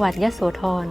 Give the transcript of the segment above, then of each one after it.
จังหวัดยะโสธร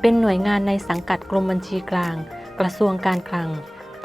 เป็นหน่วยงานในสังกัดกรมบัญชีกลาง กระทรวงการคลัง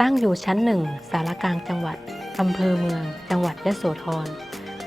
ตั้งอยู่ชั้นหนึ่งสารกลางจังหวัดอำเภอเมือง จังหวัดยะโสธร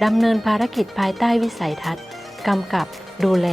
ดำเนินภารกิจภายใต้วิสัยทัศน์กำกับ ดูแล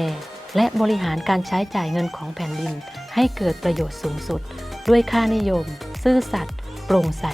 และบริหารการใช้จ่ายเงินของแผ่นดิน ให้เกิดประโยชน์สูงสุด ด้วยค่านิยม ซื่อสัตย์โปร่งใส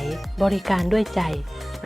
บริการด้วยใจ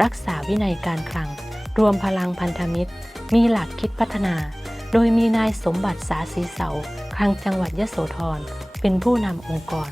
รักษาวินัยการคลัง รวมพลังพันธมิตร มีหลักคิดพัฒนา โดยมีนายสมบัติสาสีเสาคลังจังหวัดยะโสธร เป็นผู้นำองค์กร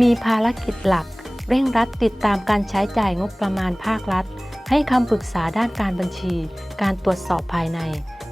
มีภารกิจหลัก เร่งรัดติดตามการใช้จ่ายงบประมาณภาครัฐ ให้คำปรึกษาด้านการบัญชี การตรวจสอบภายใน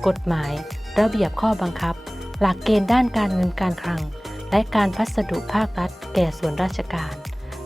กฎหมาย ระเบียบข้อบังคับ หลักเกณฑ์ด้านการเงินการคลัง และการพัสดุภาครัฐ แก่ส่วนราชการ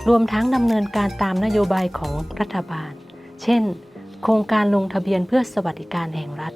รวมทั้งดำเนินการตามนโยบายของรัฐบาล เช่น โครงการลงทะเบียนเพื่อสวัสดิการแห่งรัฐ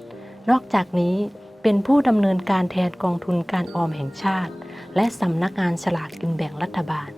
นอกจากนี้ เป็นผู้ดำเนินการแทนกองทุนการออมแห่งชาติ และสำนักงานฉลากกินแบ่งรัฐบาล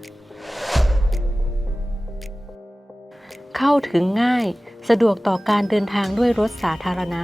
เข้าถึงง่าย สะดวกต่อการเดินทางด้วยรถสาธารณะ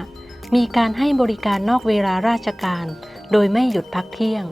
มีการให้บริการนอกเวลาราชการ โดยไม่หยุดพักเที่ยง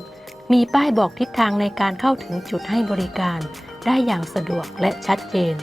มีป้ายบอกทิศทางในการเข้าถึงจุดให้บริการ ได้อย่างสะดวกและชัดเจน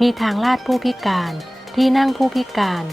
มีทางลาดผู้พิการ ที่นั่งผู้พิการ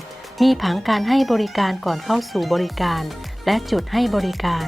มีผังการให้บริการก่อนเข้าสู่บริการ และจุดให้บริการ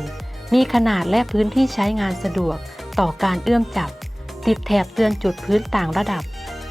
มีขนาดและพื้นที่ใช้งานสะดวกต่อการเอื้อมจับ ติดแถบเตือนจุดพื้นต่างระดับ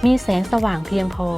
มีแสงสว่างเพียงพอ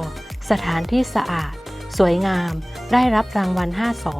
สถานที่สะอาด สวยงาม ได้รับรางวัล 5 สอ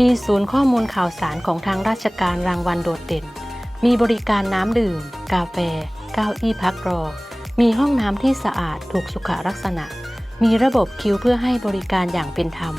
มีศูนย์ข้อมูลข่าวสารของทางราชการรางวัลโดดเด่น มีบริการน้ำดื่ม กาแฟ เก้าอี้พักรอ มีห้องน้ำที่สะอาดถูกสุขลักษณะ มีระบบคิวเพื่อให้บริการอย่างเป็นธรรม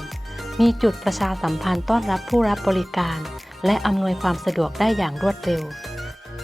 มีจุดประชาสัมพันธ์ต้อนรับผู้รับบริการ และอำนวยความสะดวกได้อย่างรวดเร็ว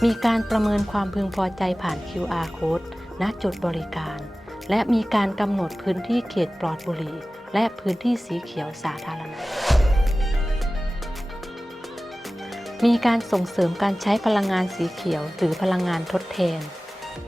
มีการประเมินความพึงพอใจผ่าน QR code ณจุดบริการ และมีการกำหนดพื้นที่เขตปลอดบุหรี่ และพื้นที่สีเขียวสาธารณะ มีการส่งเสริมการใช้พลังงานสีเขียวหรือพลังงานทดแทน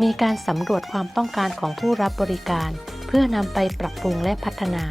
มีการสำรวจความต้องการของผู้รับบริการ เพื่อนำไปปรับปรุงและพัฒนา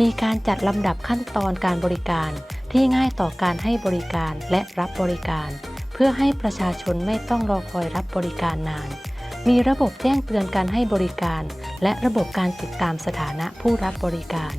มีการจัดลำดับขั้นตอนการบริการที่ง่ายต่อการให้บริการและรับบริการ เพื่อให้ประชาชนไม่ต้องรอคอยรับบริการนาน มีระบบแจ้งเตือนการให้บริการ และระบบการติดตามสถานะผู้รับบริการ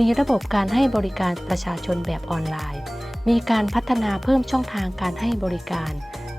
มีระบบการให้บริการประชาชนแบบออนไลน์ มีการพัฒนาเพิ่มช่องทางการให้บริการ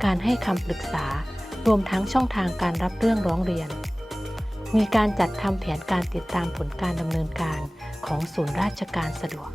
การให้คำปรึกษา รวมทั้งช่องทางการรับเรื่องร้องเรียน มีการจัดทำแผนการติดตามผลการดำเนินการ ของศูนย์ราชการสะดวก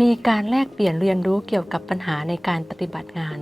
มีการแลกเปลี่ยนเรียนรู้เกี่ยวกับปัญหาในการปฏิบัติงาน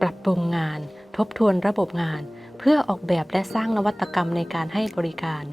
ปรับปรุงงาน ทบทวนระบบงาน เพื่อออกแบบและสร้างนวัตกรรมในการให้บริการ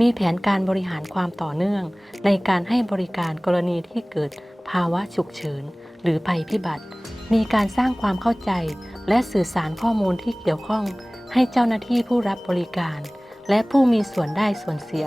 มีแผนการบริหารความต่อเนื่อง ในการให้บริการกรณีที่เกิดภาวะฉุกเฉิน หรือภัยพิบัติ มีการสร้างความเข้าใจ และสื่อสารข้อมูลที่เกี่ยวข้อง ให้เจ้าหน้าที่ผู้รับบริการ และผู้มีส่วนได้ส่วนเสีย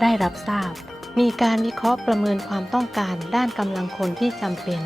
ได้รับทราบ มีการวิเคราะห์ประเมินความต้องการด้านกำลังคนที่จำเป็น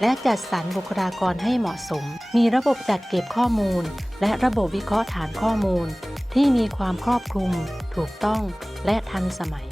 และจัดสรรบุคลากรให้เหมาะสม มีระบบจัดเก็บข้อมูล และระบบวิเคราะห์ฐานข้อมูล ที่มีความครอบคลุม ถูกต้อง และทันสมัย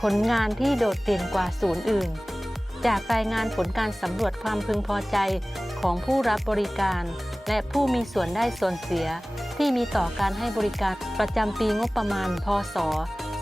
ผลงานที่โดดเด่นกว่าศูนย์อื่น จากรายงานผลการสำรวจความพึงพอใจของผู้รับบริการ และผู้มีส่วนได้ส่วนเสีย ที่มีต่อการให้บริการประจำปีงบประมาณ พศ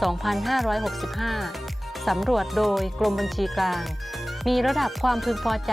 2565 สำรวจโดยกรมบัญชีกลาง มีระดับความพึงพอใจ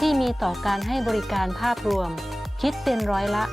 ที่มีต่อการให้บริการภาพรวม คิดเป็นร้อยละ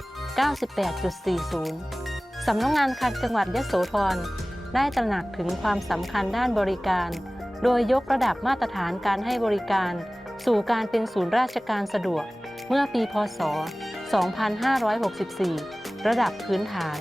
98.40 สำนักงงานคังจังหวัดยโสธรได้ตระหนักถึงความสำคัญด้านบริการ โดยยกระดับมาตรฐานการให้บริการ สู่การเป็นศูนย์ราชการสะดวก เมื่อปีพศ 2564 ระดับพื้นฐาน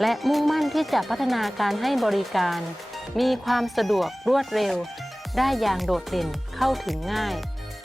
และมุ่งมั่นที่จะพัฒนาการให้บริการ มีความสะดวกรวดเร็ว ได้อย่างโดดเด่นเข้าถึงง่าย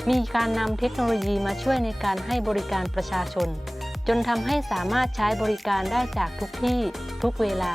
มีการนำเทคโนโลยีมาช่วยในการให้บริการประชาชน จนทำให้สามารถใช้บริการได้จากทุกที่ทุกเวลา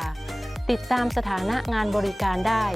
ติดตามสถานะงานบริการได้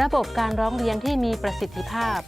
ระบบการร้องเรียนที่มีประสิทธิภาพ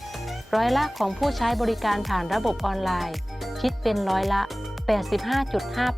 ร้อยละของผู้ใช้บริการผ่านระบบออนไลน์ คิดเป็นร้อยละ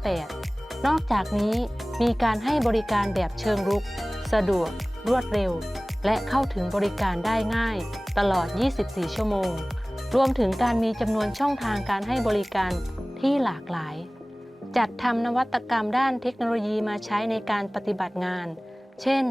85.58 นอกจากนี้ มีการให้บริการแบบเชิงรุก สะดวก รวดเร็ว และเข้าถึงบริการได้ง่าย ตลอด 24 ชั่วโมง รวมถึงการมีจำนวนช่องทางการให้บริการที่หลากหลาย จัดทำนวัตกรรมด้านเทคโนโลยีมาใช้ในการปฏิบัติงาน เช่น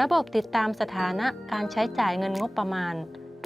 ระบบติดตามสถานะการใช้จ่ายเงินงบประมาณ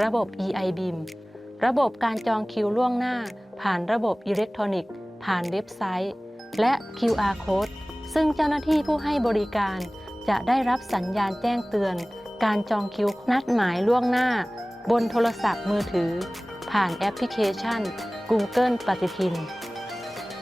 ระบบ EIBIM ระบบการจองคิวล่วงหน้า ผ่านระบบอิเล็กทรอนิกส์ ผ่านเว็บไซต์ และ QR Code ซึ่งเจ้าหน้าที่ผู้ให้บริการ จะได้รับสัญญาณแจ้งเตือน การจองคิวนัดหมายล่วงหน้า บนโทรศัพท์มือถือ ผ่านแอปพลิเคชัน Google ปฏิทิน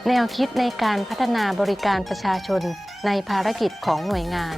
แนวคิดในการพัฒนาบริการประชาชนในภารกิจของหน่วยงาน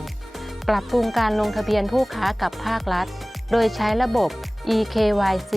ปรับปรุงการลงทะเบียนผู้ค้ากับภาครัฐ โดยใช้ระบบ eKYC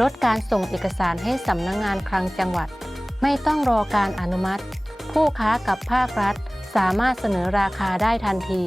ลดการส่งเอกสารให้สำนักงงานคลังจังหวัด ไม่ต้องรอการอนุมัติ ผู้ค้ากับภาครัฐ สามารถเสนอราคาได้ทันที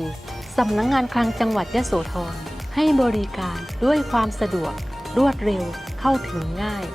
สำนักงงานคลังจังหวัดยะโสธรให้บริการด้วยความสะดวก รวดเร็วเข้าถึงง่าย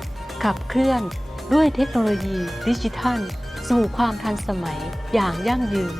ขับเคลื่อนด้วยเทคโนโลยีดิจิทัล สู่ความทันสมัยอย่างยั่งยืน